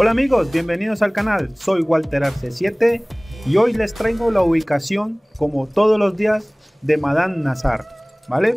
Hola amigos, bienvenidos al canal, soy Walter Arce 7 y hoy les traigo la ubicación, como todos los días, de Madame Nazar, ¿vale?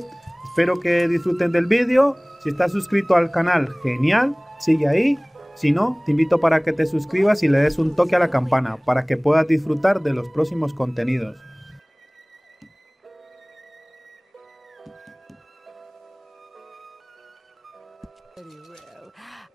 Espero que disfruten del vídeo, si estás suscrito al canal, genial, sigue ahí, si no, te invito para que te suscribas y le des un toque a la campana, para que puedas disfrutar de los próximos contenidos.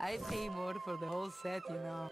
I pay more for the whole set, you know.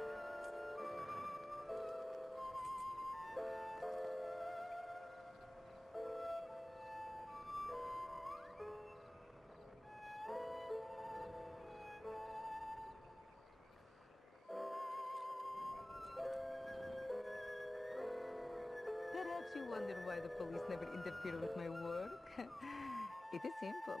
You wonder why the police never interfere with my work. it is simple.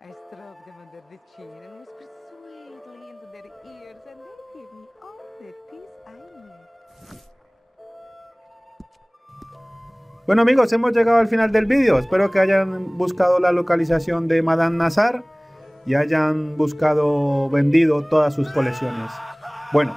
I stroke them under the chin and whisper sweetly into their ears, and they give me all the peace I need. Bueno amigos, hemos llegado al final del vídeo. Espero que hayan buscado la localización de Madame Nazar y hayan buscado vendido todas sus colecciones. Bueno,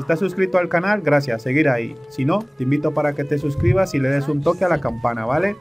si estás suscrito al canal, gracias, seguir ahí. Si no, te invito para que te suscribas y le des un toque a la campana, ¿vale?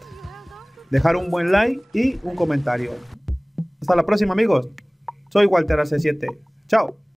Dejar un buen like y un comentario. Hasta la próxima amigos. Soy Walter AC7. Chao.